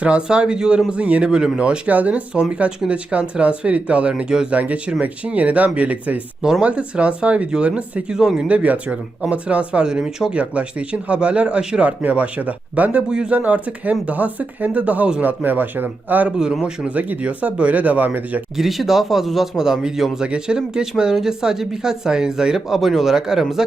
Transfer videolarımızın yeni bölümüne hoş geldiniz. Son birkaç günde çıkan transfer iddialarını gözden geçirmek için yeniden birlikteyiz. Normalde transfer videolarını 8-10 günde bir atıyordum. Ama transfer dönemi çok yaklaştığı için haberler aşırı artmaya başladı. Ben de bu yüzden artık hem daha sık hem de daha uzun atmaya başladım. Eğer bu durum hoşunuza gidiyorsa böyle devam edecek. Girişi daha fazla uzatmadan videomuza geçelim. Geçmeden önce sadece birkaç saniyenizi ayırıp abone olarak aramıza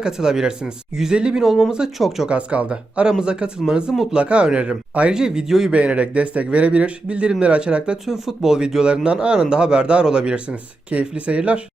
katılabilirsiniz. 150 bin olmamıza çok çok az kaldı. Aramıza katılmanızı mutlaka öneririm. Ayrıca videoyu beğenerek destek verebilir, bildirimleri açarak da tüm futbol videolarından anında haberdar olabilirsiniz. Keyifli seyirler.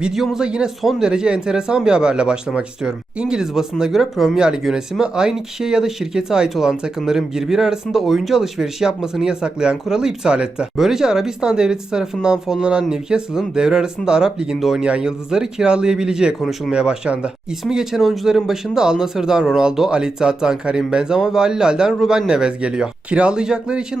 Videomuza yine son derece enteresan bir haberle başlamak istiyorum. İngiliz basınına göre Premier Lig yönetimi aynı kişiye ya da şirkete ait olan takımların birbiri arasında oyuncu alışverişi yapmasını yasaklayan kuralı iptal etti. Böylece Arabistan devleti tarafından fonlanan Newcastle'ın devre arasında Arap Ligi'nde oynayan yıldızları kiralayabileceği konuşulmaya başlandı. İsmi geçen oyuncuların başında Al Nassr'dan Ronaldo, Al Ittihad'dan Karim Benzema ve Al Hilal'den Ruben Neves geliyor. Kiralayacakları için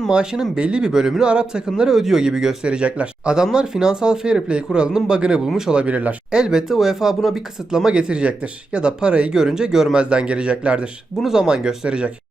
maaşının belli bir bölümünü Arap takımları ödüyor gibi gösterecekler. Adamlar finansal fair play kuralının bug'ını bulmuş olabilirler. Elbette UEFA buna bir kısıtlama getirecektir ya da parayı görünce görmezden geleceklerdir. Bunu zaman gösterecek.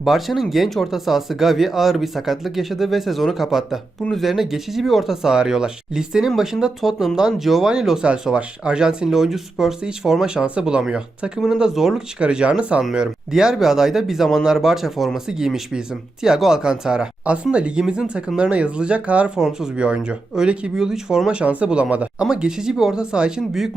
Barça'nın genç orta sahası Gavi ağır bir sakatlık yaşadı ve sezonu kapattı. Bunun üzerine geçici bir orta saha arıyorlar. Listenin başında Tottenham'dan Giovanni Lo Celso var. Arjantinli oyuncu Spurs'ta hiç forma şansı bulamıyor. Takımının da zorluk çıkaracağını sanmıyorum. Diğer bir aday da bir zamanlar Barça forması giymiş bir isim. Thiago Alcantara. Aslında ligimizin takımlarına yazılacak kadar formsuz bir oyuncu. Öyle ki bu yıl hiç forma şansı bulamadı. Ama geçici bir orta saha için büyük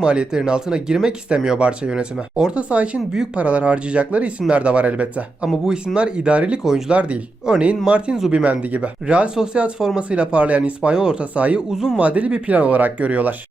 maliyetlerin altına girmek istemiyor Barça yönetimi. Orta saha için büyük paralar harcayacakları isimler de var elbette. Ama bu isimler idarelik oyuncular değil. Örneğin Martin Zubimendi gibi. Real Sociedad formasıyla parlayan İspanyol orta sahayı uzun vadeli bir plan olarak görüyorlar.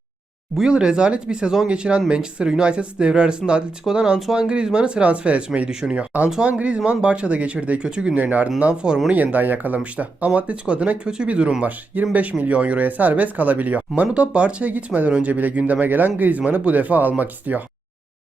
Bu yıl rezalet bir sezon geçiren Manchester United devre arasında Atletico'dan Antoine Griezmann'ı transfer etmeyi düşünüyor. Antoine Griezmann Barça'da geçirdiği kötü günlerin ardından formunu yeniden yakalamıştı. Ama Atletico adına kötü bir durum var. 25 milyon euroya serbest kalabiliyor. Manu da Barça'ya gitmeden önce bile gündeme gelen Griezmann'ı bu defa almak istiyor.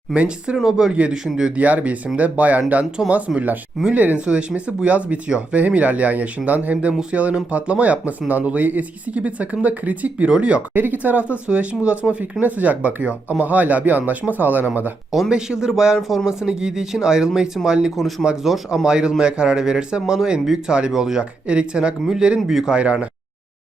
Manchester'ın o bölgeye düşündüğü diğer bir isim de Bayern'den Thomas Müller. Müller'in sözleşmesi bu yaz bitiyor ve hem ilerleyen yaşından hem de Musiala'nın patlama yapmasından dolayı eskisi gibi takımda kritik bir rolü yok. Her iki tarafta sözleşme uzatma fikrine sıcak bakıyor ama hala bir anlaşma sağlanamadı. 15 yıldır Bayern formasını giydiği için ayrılma ihtimalini konuşmak zor ama ayrılmaya karar verirse Manu en büyük talibi olacak. Erik Ten Hag Müller'in büyük hayranı.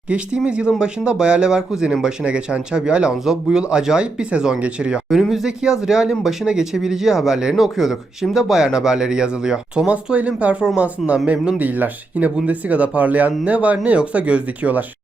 Geçtiğimiz yılın başında Bayer Leverkusen'in başına geçen Xabi Alonso bu yıl acayip bir sezon geçiriyor. Önümüzdeki yaz Real'in başına geçebileceği haberlerini okuyorduk. Şimdi Bayern haberleri yazılıyor. Thomas Tuchel'in performansından memnun değiller. Yine Bundesliga'da parlayan ne var ne yoksa göz dikiyorlar.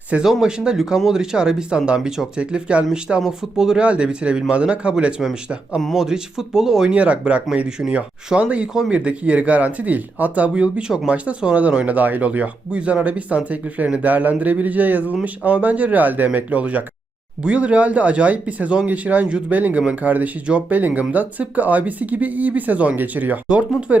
Sezon başında Luka Modric'e Arabistan'dan birçok teklif gelmişti ama futbolu Real'de bitirebilme adına kabul etmemişti. Ama Modric futbolu oynayarak bırakmayı düşünüyor. Şu anda ilk 11'deki yeri garanti değil. Hatta bu yıl birçok maçta sonradan oyuna dahil oluyor. Bu yüzden Arabistan tekliflerini değerlendirebileceği yazılmış ama bence Real'de emekli olacak. Bu yıl Real'de acayip bir sezon geçiren Jude Bellingham'ın kardeşi Job Bellingham da tıpkı abisi gibi iyi bir sezon geçiriyor. Dortmund ve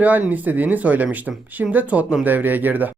Real'in istediğini söylemiştim. Şimdi Tottenham devreye girdi.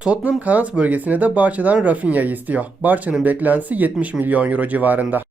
Tottenham kanat bölgesine de Barça'dan Rafinha'yı istiyor. Barça'nın beklentisi 70 milyon euro civarında.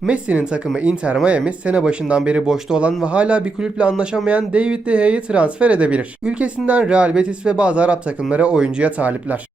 Messi'nin takımı Inter Miami sene başından beri boşta olan ve hala bir kulüple anlaşamayan David De Gea'yı transfer edebilir. Ülkesinden Real Betis ve bazı Arap takımları oyuncuya talipler.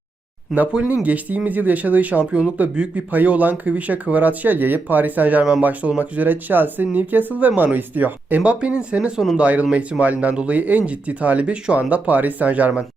Napoli'nin geçtiğimiz yıl yaşadığı şampiyonlukta büyük bir payı olan Kvisha Kvaratskhelia Paris Saint Germain başta olmak üzere Chelsea, Newcastle ve Manu istiyor. Mbappe'nin sene sonunda ayrılma ihtimalinden dolayı en ciddi talibi şu anda Paris Saint Germain.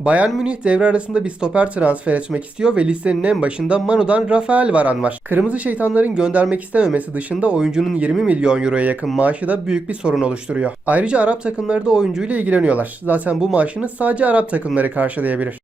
Bayern Münih devre arasında bir stoper transfer etmek istiyor ve listenin en başında Manu'dan Rafael Varane var. Kırmızı şeytanların göndermek istememesi dışında oyuncunun 20 milyon euroya yakın maaşı da büyük bir sorun oluşturuyor. Ayrıca Arap takımları da oyuncuyla ilgileniyorlar. Zaten bu maaşını sadece Arap takımları karşılayabilir.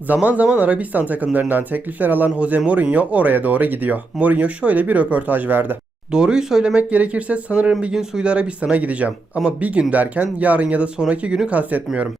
Zaman zaman Arabistan takımlarından teklifler alan Jose Mourinho oraya doğru gidiyor. Mourinho şöyle bir röportaj verdi. Doğruyu söylemek gerekirse sanırım bir gün Suudi Arabistan'a gideceğim. Ama bir gün derken yarın ya da sonraki günü kastetmiyorum.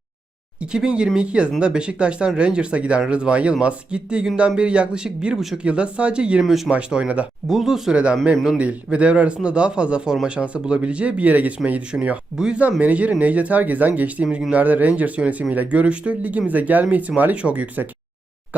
2022 yazında Beşiktaş'tan Rangers'a giden Rıdvan Yılmaz gittiği günden beri yaklaşık 1,5 yılda sadece 23 maçta oynadı. Bulduğu süreden memnun değil ve devre arasında daha fazla forma şansı bulabileceği bir yere gitmeyi düşünüyor. Bu yüzden menajeri Necdet Ergezen geçtiğimiz günlerde Rangers yönetimiyle görüştü. Ligimize gelme ihtimali çok yüksek.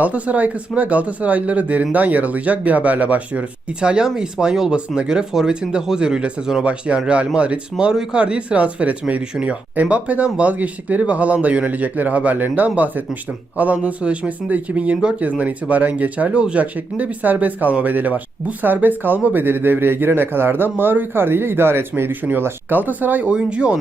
Galatasaray kısmına Galatasaraylıları derinden yaralayacak bir haberle başlıyoruz. İtalyan ve İspanyol basınına göre forvetinde Hozeru ile sezona başlayan Real Madrid, Mauro Icardi'yi transfer etmeyi düşünüyor. Mbappe'den vazgeçtikleri ve Haaland'a yönelecekleri haberlerinden bahsetmiştim. Haaland'ın sözleşmesinde 2024 yazından itibaren geçerli olacak şeklinde bir serbest kalma bedeli var. Bu serbest kalma bedeli devreye girene kadar da Mauro Icardi ile idare etmeyi düşünüyorlar. Galatasaray oyuncuyu 10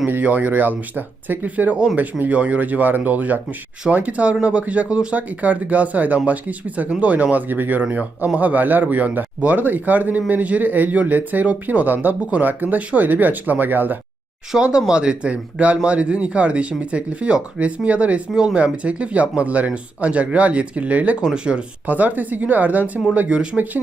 milyon euroya almıştı. Teklifleri 15 milyon euro civarında olacakmış. Şu anki tavrına bakacak olursak Icardi Galatasaray'dan başka hiçbir takımda oynamaz gibi görünüyor. Ama haberler bu yönde. Bu arada Icardi'nin menajeri Elio Letteiro Pino'dan da bu konu hakkında şöyle bir açıklama geldi. Şu anda Madrid'deyim. Real Madrid'in Icardi için bir teklifi yok. Resmi ya da resmi olmayan bir teklif yapmadılar henüz. Ancak Real yetkilileriyle konuşuyoruz. Pazartesi günü Erden Timur'la görüşmek için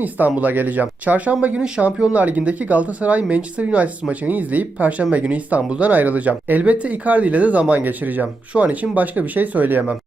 İstanbul'a geleceğim. Çarşamba günü Şampiyonlar Ligi'ndeki Galatasaray Manchester United maçını izleyip Perşembe günü İstanbul'dan ayrılacağım. Elbette Icardi ile de zaman geçireceğim. Şu an için başka bir şey söyleyemem.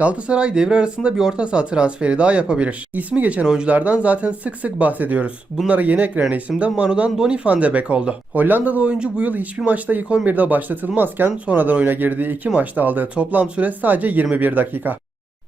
Galatasaray devre arasında bir orta saha transferi daha yapabilir. İsmi geçen oyunculardan zaten sık sık bahsediyoruz. Bunlara yeni eklenen isim de Manu'dan Donny van de Beek oldu. Hollandalı oyuncu bu yıl hiçbir maçta ilk 11'de başlatılmazken sonradan oyuna girdiği iki maçta aldığı toplam süre sadece 21 dakika.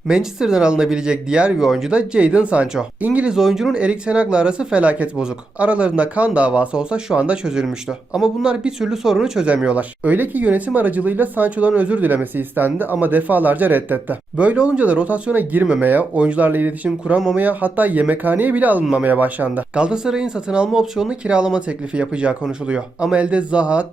Manchester'dan alınabilecek diğer bir oyuncu da Jadon Sancho. İngiliz oyuncunun Erik Ten Hag'la arası felaket bozuk. Aralarında kan davası olsa şu anda çözülmüştü. Ama bunlar bir türlü sorunu çözemiyorlar. Öyle ki yönetim aracılığıyla Sancho'dan özür dilemesi istendi ama defalarca reddetti. Böyle olunca da rotasyona girmemeye, oyuncularla iletişim kuramamaya hatta yemekhaneye bile alınmamaya başlandı. Galatasaray'ın satın alma opsiyonunu kiralama teklifi yapacağı konuşuluyor. Ama elde Zaha,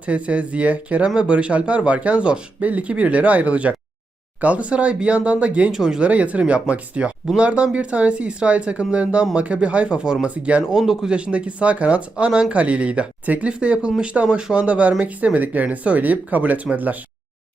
Tete, Ziyeh, Kerem ve Barış Alper varken zor. Belli ki birileri ayrılacak. Galatasaray bir yandan da genç oyunculara yatırım yapmak istiyor. Bunlardan bir tanesi İsrail takımlarından Maccabi Haifa forması giyen 19 yaşındaki sağ kanat Anan Kalili'ydi. Teklif de yapılmıştı ama şu anda vermek istemediklerini söyleyip kabul etmediler.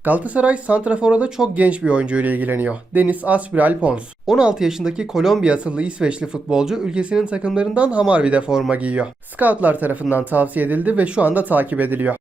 Galatasaray Santrafor'a da çok genç bir oyuncu ile ilgileniyor. Deniz Aspiral Pons. 16 yaşındaki Kolombiya asıllı İsveçli futbolcu ülkesinin takımlarından Hamarby'de forma giyiyor. Scoutlar tarafından tavsiye edildi ve şu anda takip ediliyor.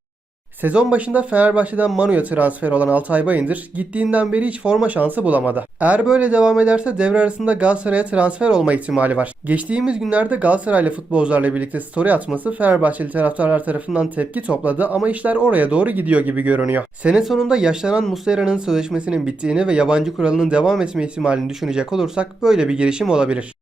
Sezon başında Fenerbahçe'den Manu'ya transfer olan Altay Bayındır gittiğinden beri hiç forma şansı bulamadı. Eğer böyle devam ederse devre arasında Galatasaray'a transfer olma ihtimali var. Geçtiğimiz günlerde Galatasaraylı futbolcularla birlikte story atması Fenerbahçeli taraftarlar tarafından tepki topladı ama işler oraya doğru gidiyor gibi görünüyor. Sene sonunda yaşlanan Muslera'nın sözleşmesinin bittiğini ve yabancı kuralının devam etme ihtimalini düşünecek olursak böyle bir girişim olabilir.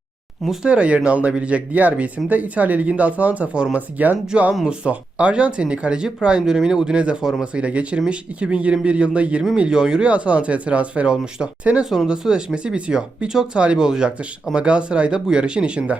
Muslera yerine alınabilecek diğer bir isim de İtalya Ligi'nde Atalanta forması giyen Juan Musso. Arjantinli kaleci prime dönemini Udinese formasıyla geçirmiş, 2021 yılında 20 milyon euroya Atalanta'ya transfer olmuştu. Sene sonunda sözleşmesi bitiyor. Birçok talibi olacaktır ama Galatasaray da bu yarışın içinde.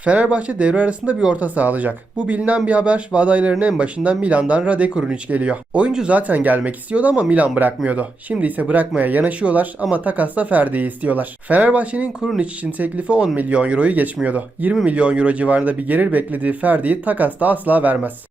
Fenerbahçe devre arasında bir orta sağlayacak. Bu bilinen bir haber ve adayların en başında Milan'dan Rade Kurunic geliyor. Oyuncu zaten gelmek istiyordu ama Milan bırakmıyordu. Şimdi ise bırakmaya yanaşıyorlar ama takasla Ferdi'yi istiyorlar. Fenerbahçe'nin Kurunic için teklifi 10 milyon euroyu geçmiyordu. 20 milyon euro civarında bir gelir beklediği Ferdi'yi takasta asla vermez.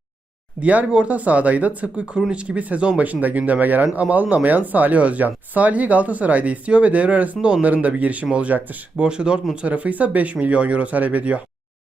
Diğer bir orta sahadayı da tıpkı Kurunic gibi sezon başında gündeme gelen ama alınamayan Salih Özcan. Salih'i Galatasaray'da istiyor ve devre arasında onların da bir girişim olacaktır. Borussia Dortmund tarafı ise 5 milyon euro talep ediyor.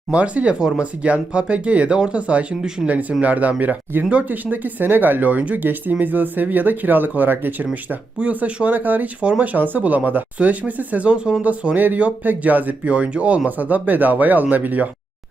Marsilya forması giyen Pape Gueye de orta saha için düşünülen isimlerden biri. 24 yaşındaki Senegalli oyuncu geçtiğimiz yılı Sevilla'da kiralık olarak geçirmişti. Bu yılsa şu ana kadar hiç forma şansı bulamadı. Sözleşmesi sezon sonunda sona eriyor pek cazip bir oyuncu olmasa da bedavaya alınabiliyor.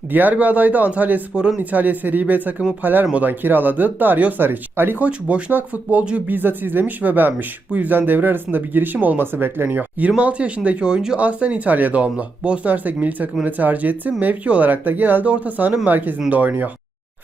Diğer bir aday da Antalya Spor'un İtalya Serie B takımı Palermo'dan kiraladığı Dario Saric. Ali Koç boşnak futbolcuyu bizzat izlemiş ve beğenmiş. Bu yüzden devre arasında bir girişim olması bekleniyor. 26 yaşındaki oyuncu aslen İtalya doğumlu. Bosna Hersek milli takımını tercih etti. Mevki olarak da genelde orta sahanın merkezinde oynuyor.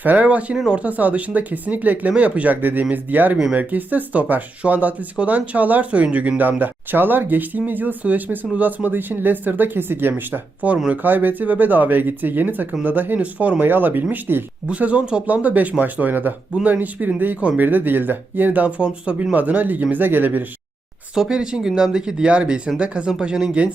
Fenerbahçe'nin orta saha dışında kesinlikle ekleme yapacak dediğimiz diğer bir mevki ise stoper. Şu anda Atletico'dan Çağlar Soyuncu gündemde. Çağlar geçtiğimiz yıl sözleşmesini uzatmadığı için Leicester'da kesik yemişti. Formunu kaybetti ve bedavaya gittiği yeni takımda da henüz formayı alabilmiş değil. Bu sezon toplamda 5 maçta oynadı. Bunların hiçbirinde ilk 11'de değildi. Yeniden form tutabilme adına ligimize gelebilir. Stoper için gündemdeki diğer bir isim de Kasımpaşa'nın genç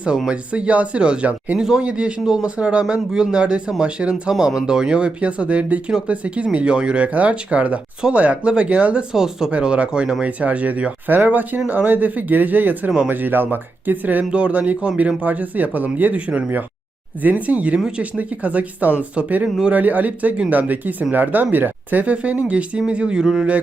savunmacısı Yasir Özcan. Henüz 17 yaşında olmasına rağmen bu yıl neredeyse maçların tamamında oynuyor ve piyasa değerinde 2.8 milyon euroya kadar çıkardı. Sol ayaklı ve genelde sol stoper olarak oynamayı tercih ediyor. Fenerbahçe'nin ana hedefi geleceğe yatırım amacıyla almak. Getirelim doğrudan ilk 11'in parçası yapalım diye düşünülmüyor. Zenit'in 23 yaşındaki Kazakistanlı stoperi Nurali Alip de gündemdeki isimlerden biri. TFF'nin geçtiğimiz yıl yürürlüğe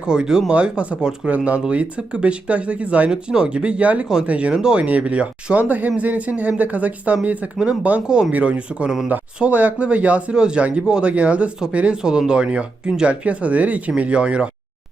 koyduğu mavi pasaport kuralından dolayı tıpkı Beşiktaş'taki Zaynutdinov gibi yerli kontenjanında oynayabiliyor. Şu anda hem Zenit'in hem de Kazakistan milli takımının banko 11 oyuncusu konumunda. Sol ayaklı ve Yasir Özcan gibi o da genelde stoperin solunda oynuyor. Güncel piyasa değeri 2 milyon euro.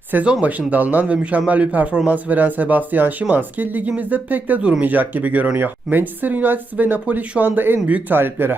Sezon başında alınan ve mükemmel bir performans veren Sebastian Szymanski ligimizde pek de durmayacak gibi görünüyor. Manchester United ve Napoli şu anda en büyük talipleri.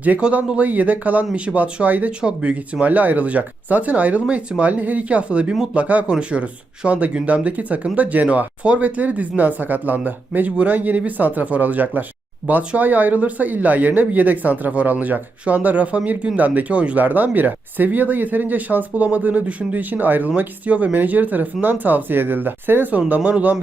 Ceko'dan dolayı yedek kalan Michy Batshuayi de çok büyük ihtimalle ayrılacak. Zaten ayrılma ihtimalini her iki haftada bir mutlaka konuşuyoruz. Şu anda gündemdeki takım da Genoa. Forvetleri dizinden sakatlandı. Mecburen yeni bir santrafor alacaklar. Batshuayi ayrılırsa illa yerine bir yedek santrafor alınacak. Şu anda Rafa Mir gündemdeki oyunculardan biri. Sevilla'da yeterince şans bulamadığını düşündüğü için ayrılmak istiyor ve menajeri tarafından tavsiye edildi. Sene sonunda Manu'dan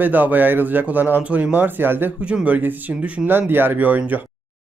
bedavaya ayrılacak olan Anthony Martial de hücum bölgesi için düşünülen diğer bir oyuncu.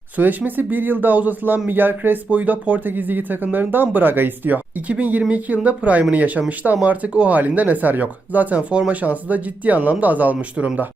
Sözleşmesi bir yıl daha uzatılan Miguel Crespo'yu da Portekiz Ligi takımlarından Braga istiyor. 2022 yılında prime'ını yaşamıştı ama artık o halinden eser yok. Zaten forma şansı da ciddi anlamda azalmış durumda.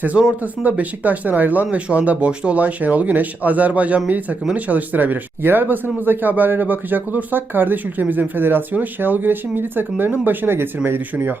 Sezon ortasında Beşiktaş'tan ayrılan ve şu anda boşta olan Şenol Güneş, Azerbaycan milli takımını çalıştırabilir. Yerel basınımızdaki haberlere bakacak olursak kardeş ülkemizin federasyonu Şenol Güneş'in milli takımlarının başına getirmeyi düşünüyor.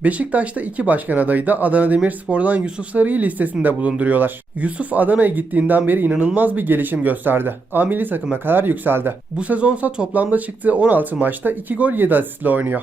Beşiktaş'ta iki başkan adayı da Adana Demirspor'dan Yusuf Sarı'yı listesinde bulunduruyorlar. Yusuf Adana'ya gittiğinden beri inanılmaz bir gelişim gösterdi. A milli takıma kadar yükseldi. Bu sezonsa toplamda çıktığı 16 maçta 2 gol 7 asistle oynuyor.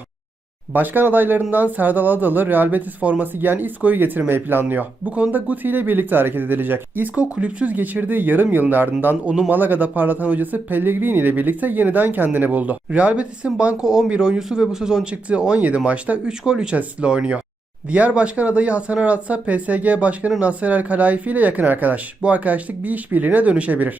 Başkan adaylarından Serdal Adalı Real Betis forması giyen Isco'yu getirmeyi planlıyor. Bu konuda Guti ile birlikte hareket edilecek. Isco kulüpsüz geçirdiği yarım yılın ardından onu Malaga'da parlatan hocası Pellegrini ile birlikte yeniden kendini buldu. Real Betis'in banko 11 oyuncusu ve bu sezon çıktığı 17 maçta 3 gol 3 asistle oynuyor. Diğer başkan adayı Hasan Arat ise PSG Başkanı Nasser El Khelaifi ile yakın arkadaş. Bu arkadaşlık bir işbirliğine dönüşebilir.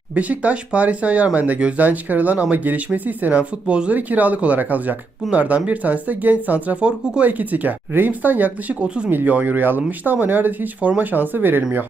Beşiktaş, Paris Saint Germain'de gözden çıkarılan ama gelişmesi istenen futbolcuları kiralık olarak alacak. Bunlardan bir tanesi de genç santrafor Hugo Ekitike. Reims'ten yaklaşık 30 milyon euroya alınmıştı ama neredeyse hiç forma şansı verilmiyor.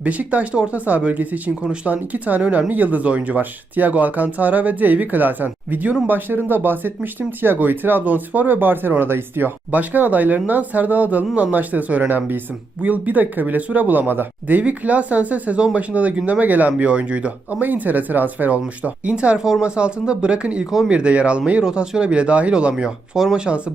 Beşiktaş'ta orta saha bölgesi için konuşulan iki tane önemli yıldız oyuncu var. Thiago Alcantara ve Davy Klaassen. Videonun başlarında bahsetmiştim Thiago'yu Trabzonspor ve Barcelona'da istiyor. Başkan adaylarından Serdal Adalı'nın anlaştığı söylenen bir isim. Bu yıl bir dakika bile süre bulamadı. Davy Klaassen ise sezon başında da gündeme gelen bir oyuncuydu. Ama Inter'e transfer olmuştu. Inter forması altında bırakın ilk 11'de yer almayı rotasyona bile dahil olamıyor. Forma şansı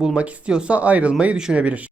bulmak istiyorsa ayrılmayı düşünebilir.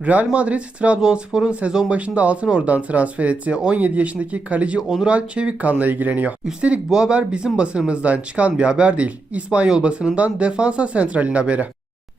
Real Madrid, Trabzonspor'un sezon başında Altınordu'dan transfer ettiği 17 yaşındaki kaleci Onur Çevikkan'la ilgileniyor. Üstelik bu haber bizim basınımızdan çıkan bir haber değil. İspanyol basınından Defensa Central'in haberi.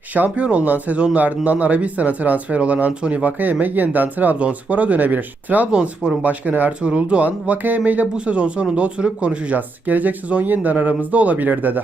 Şampiyon olunan sezonun ardından Arabistan'a transfer olan Anthony Vakayeme yeniden Trabzonspor'a dönebilir. Trabzonspor'un başkanı Ertuğrul Doğan, Vakayeme ile bu sezon sonunda oturup konuşacağız. Gelecek sezon yeniden aramızda olabilir dedi.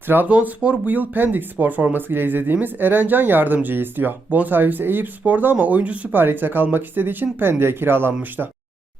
Trabzonspor bu yıl Pendik Spor formasıyla izlediğimiz Erencan Yardımcı'yı istiyor. Bonservisi Eyüp Spor'da ama oyuncu Süper Lig'de kalmak istediği için Pendik'e kiralanmıştı.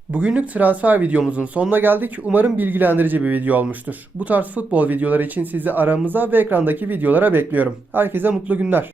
Bugünlük transfer videomuzun sonuna geldik. Umarım bilgilendirici bir video olmuştur. Bu tarz futbol videoları için sizi aramıza ve ekrandaki videolara bekliyorum. Herkese mutlu günler.